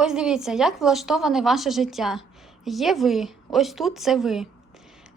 Ось дивіться, як влаштоване ваше життя. Є ви, ось тут це ви.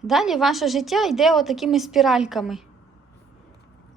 Далі ваше життя йде отакими спіральками.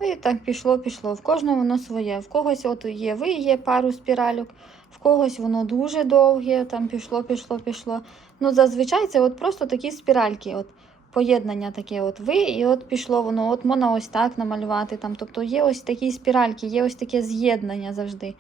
І так пішло, пішло. В кожного воно своє. В когось от є ви, є пару спіральок, в когось воно дуже довге, там пішло, пішло, пішло. Ну, зазвичай це от просто такі спіральки. От поєднання таке, от ви, і от пішло воно, от можна ось так намалювати. Там. Тобто є ось такі спіральки, є ось таке з'єднання завжди.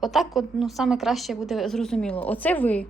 Отак, от, ну, саме краще буде зрозуміло. Оце ви.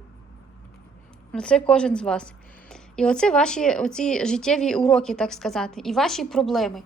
Оце кожен з вас. І оце ваші оці життєві уроки, так сказати, і ваші проблеми.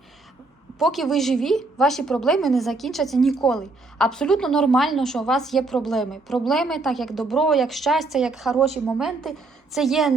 Поки ви живі, ваші проблеми не закінчаться ніколи. Абсолютно нормально, що у вас є проблеми. Проблеми, так як добро, як щастя, як хороші моменти, це є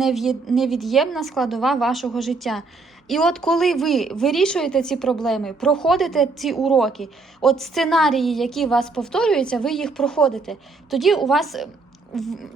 невід'ємна складова вашого життя. І от коли ви вирішуєте ці проблеми, проходите ці уроки, от сценарії, які у вас повторюються, ви їх проходите. Тоді у вас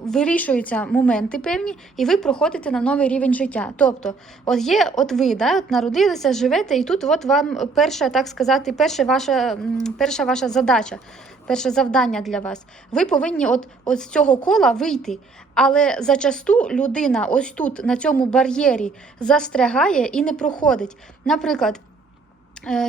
вирішуються моменти певні, і ви проходите на новий рівень життя. Тобто, от є, от ви да, от народилися, живете, і тут от вам перша, так сказати, перша ваша, перша ваша задача, перше завдання для вас. Ви повинні от, от з цього кола вийти. Але зачасту людина ось тут, на цьому бар'єрі, застрягає і не проходить. Наприклад,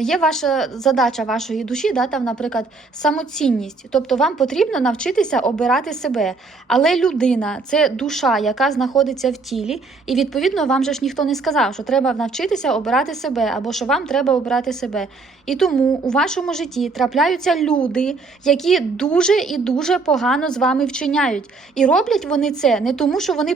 є ваша задача вашої душі, да, там, наприклад, самоцінність. Тобто вам потрібно навчитися обирати себе. Але людина це душа, яка знаходиться в тілі, і відповідно вам же ж ніхто не сказав, що треба навчитися обирати себе, або що вам треба обирати себе. І тому у вашому житті трапляються люди, які дуже і дуже погано з вами вчиняють. І роблять вони це не тому, що вони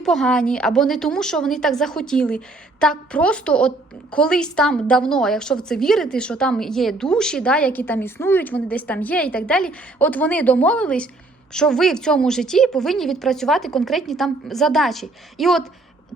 погані, або не тому, що вони так захотіли. Так просто, от колись там давно, якщо в це вірити, що там є душі, да, які там існують, вони десь там є і так далі. От вони домовились, що ви в цьому житті повинні відпрацювати конкретні там задачі. І от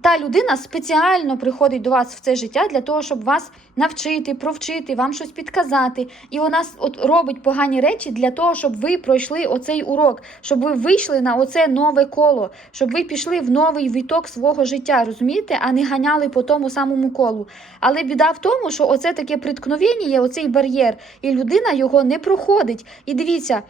та людина спеціально приходить до вас в це життя для того, щоб вас навчити, провчити, вам щось підказати. І вона от робить погані речі для того, щоб ви пройшли оцей урок, щоб ви вийшли на оце нове коло, щоб ви пішли в новий віток свого життя, розумієте, а не ганяли по тому самому колу. Але біда в тому, що оце таке приткновення є, оцей бар'єр, і людина його не проходить. І дивіться,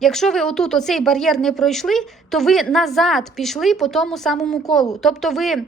якщо ви отут оцей бар'єр не пройшли, то ви назад пішли по тому самому колу. Тобто ви.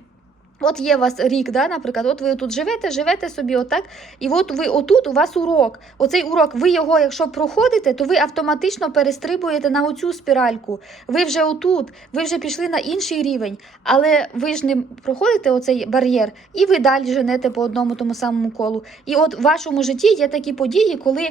От є у вас рік, да, наприклад, от ви тут живете, живете собі отак, і от ви отут у вас урок. Оцей урок, ви його, якщо проходите, то ви автоматично перестрибуєте на оцю спіральку. Ви вже отут, ви вже пішли на інший рівень, але ви ж не проходите оцей бар'єр, і ви далі женете по одному тому самому колу. І от в вашому житті є такі події, коли.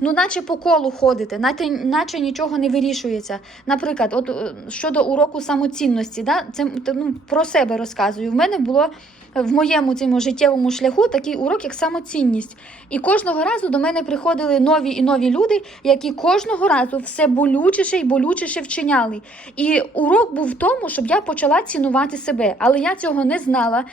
Ну, наче по колу ходите, наче, наче нічого не вирішується. Наприклад, от е, щодо уроку самоцінності, да, це ну, про себе розказую. В мене було в моєму цьому життєвому шляху такий урок, як самоцінність. І кожного разу до мене приходили нові і нові люди, які кожного разу все болючіше і болючіше вчиняли. І урок був в тому, щоб я почала цінувати себе. Але я цього не знала.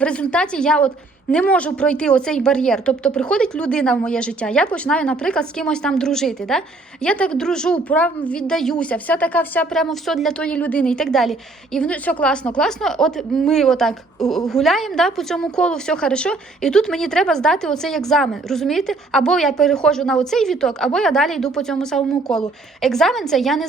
В результаті я от. Не можу пройти оцей бар'єр. Тобто приходить людина в моє життя. Я починаю, наприклад, з кимось там дружити. Да? Я так дружу, прям віддаюся, вся така, вся прямо все для тої людини і так далі. І все класно, класно. От ми отак гуляємо да, по цьому колу, все хорошо. І тут мені треба здати оцей екзамен. Розумієте? Або я переходжу на оцей віток, або я далі йду по цьому самому колу. Екзамен це я не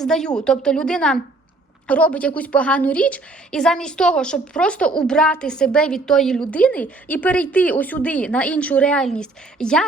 здаю. Тобто людина. Робить якусь погану річ, і замість того, щоб просто убрати себе від тої людини і перейти осюди на іншу реальність, я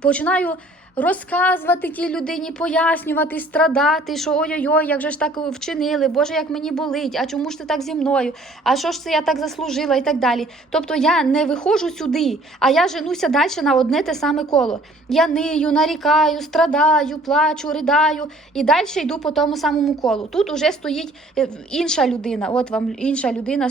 починаю розказувати тій людині, пояснювати, страдати, що ой-ой-ой, як же ж так вчинили, Боже, як мені болить, а чому ж ти так зі мною? А що ж це я так заслужила і так далі. Тобто я не виходжу сюди, а я женуся далі на одне те саме коло. Я нию, нарікаю, страдаю, плачу, ридаю і далі йду по тому самому колу. Тут уже стоїть е, інша людина. От вам інша людина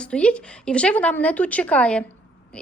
стоїть, і вже вона мене тут чекає.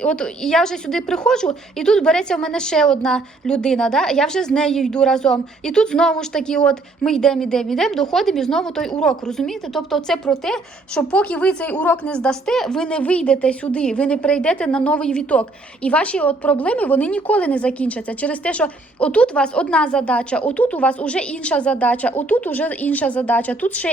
От я вже сюди приходжу, і тут береться в мене ще одна людина. Да? Я вже з нею йду разом. І тут знову ж таки, от ми йдемо, йдемо, йдемо, доходимо і знову той урок. Розумієте? Тобто, це про те, що поки ви цей урок не здасте, ви не вийдете сюди, ви не прийдете на новий віток. І ваші от проблеми вони ніколи не закінчаться через те, що отут у вас одна задача, отут у вас уже інша задача, отут уже інша задача, тут ще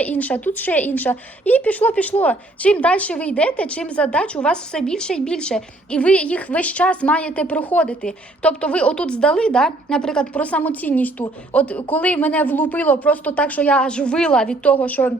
інша, тут ще інша. І пішло, пішло. Чим далі ви йдете, чим задач у вас все більше і більше. І ви їх весь час маєте проходити. Тобто ви отут здали, да? наприклад, про самоцінність ту. От коли мене влупило просто так, що я аж вила від того, що.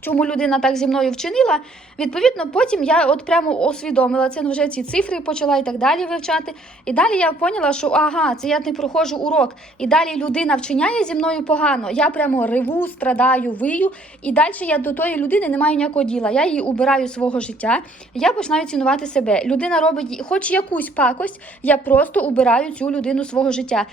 Чому людина так зі мною вчинила. Відповідно, потім я от прямо усвідомила це, ну вже ці цифри почала і так далі вивчати. І далі я поняла, що ага, це я не проходжу урок. І далі людина вчиняє зі мною погано. Я прямо реву, страдаю, вию. І далі я до тої людини не маю ніякого діла. Я її убираю з свого життя. Я починаю цінувати себе. Людина робить хоч якусь пакость, я просто убираю цю людину свого життя.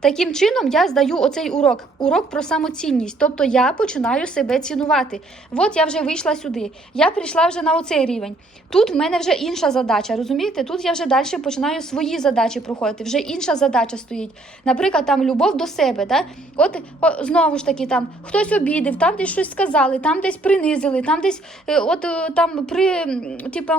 Таким чином я здаю оцей урок, урок про самоцінність. Тобто я починаю себе цінувати. От я вже вийшла сюди. Я прийшла вже на оцей рівень. Тут в мене вже інша задача. Розумієте? Тут я вже далі починаю свої задачі проходити. Вже інша задача стоїть. Наприклад, там любов до себе. Да? От о, знову ж таки, там хтось обідив, там десь щось сказали, там десь принизили, там десь е, от е, там при типа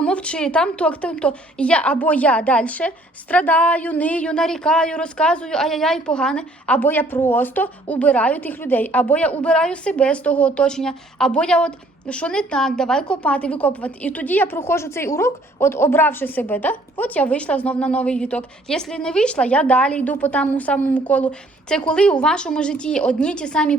мовчи, там то, там то. Я або я далі страдаю, нию, нарікаю, розказую, ай-яй-яй, погане, або я просто убираю тих людей, або я убираю себе з того оточення, або я от. Що не так, давай копати, викопувати. І тоді я проходжу цей урок, от обравши себе, да? от я вийшла знов на новий віток. Якщо не вийшла, я далі йду по тому самому колу. Це коли у вашому житті одні ті самі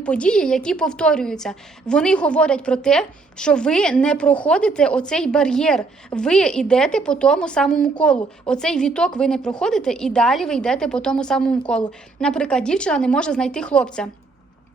події, які повторюються. Вони говорять про те, що ви не проходите оцей бар'єр. Ви йдете по тому самому колу. Оцей віток ви не проходите, і далі ви йдете по тому самому колу. Наприклад, дівчина не може знайти хлопця.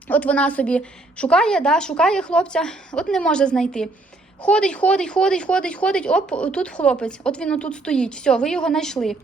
От вона собі шукає, да, шукає хлопця, от не може знайти. Ходить, ходить, ходить, ходить, ходить, оп, тут хлопець, от він отут стоїть, все, ви його знайшли.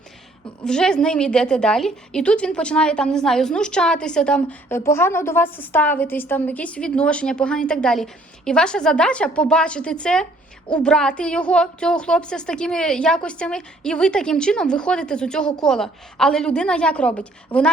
Вже з ним йдете далі, і тут він починає там, не знаю, знущатися, там е, погано до вас ставитись, там якісь відношення, погані і так далі. І ваша задача побачити це, убрати його, цього хлопця з такими якостями, і ви таким чином виходите з цього кола. Але людина як робить? Вона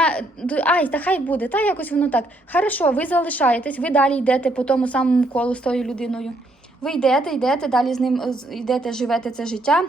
ай, та хай буде, та якось воно так. Хорошо, ви залишаєтесь, ви далі йдете по тому самому колу з тою людиною. Ви йдете, йдете, далі з ним йдете, живете це життя.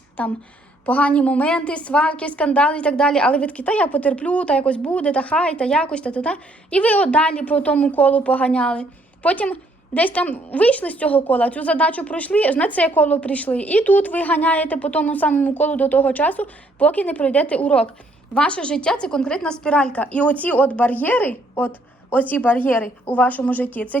Там погані моменти, сварки, скандали і так далі. Але ви такі, та я потерплю, та якось буде, та хай, та якось, та та та. І ви от далі по тому колу поганяли. Потім десь там вийшли з цього кола, цю задачу пройшли, на це коло прийшли. І тут ви ганяєте по тому самому колу до того часу, поки не пройдете урок. Ваше життя це конкретна спіралька. І оці от бар'єри, от. Оці бар'єри у вашому житті це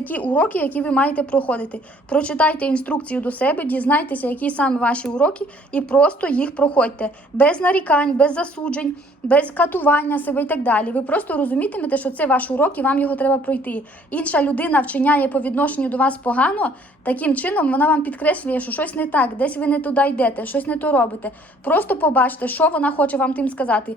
ті уроки, які ви маєте проходити. Прочитайте інструкцію до себе, дізнайтеся, які саме ваші уроки, і просто їх проходьте без нарікань, без засуджень, без катування себе і так далі. Ви просто розумітимете, що це ваш урок і вам його треба пройти. Інша людина вчиняє по відношенню до вас погано. Таким чином вона вам підкреслює, що щось не так, десь ви не туди йдете, щось не то робите. Просто побачте, що вона хоче вам тим сказати.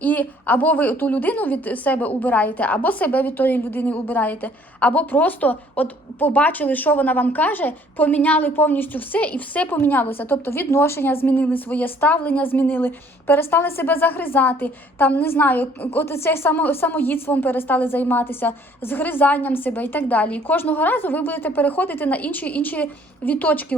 І або ви ту людину від себе убираєте, або себе від тої людини убираєте, або просто от побачили, що вона вам каже, поміняли повністю все, і все помінялося. Тобто відношення змінили своє ставлення, змінили, перестали себе загризати. Там не знаю, от це само, самоїдством перестали займатися, згризанням себе і так далі. І кожного разу ви будете переходити на інші інші відточки.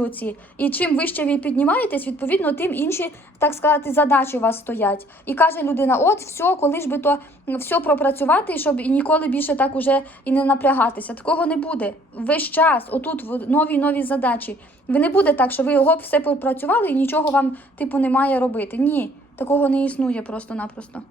Оці. І чим вище ви піднімаєтесь, відповідно, тим інші, так сказати, задачі у вас стоять. І каже людина: от все, коли ж би то все пропрацювати, щоб ніколи більше так уже і не напрягатися. Такого не буде. Весь час, отут нові нові задачі. Ви не буде так, що ви його все пропрацювали і нічого вам, типу, немає робити. Ні, такого не існує просто-напросто.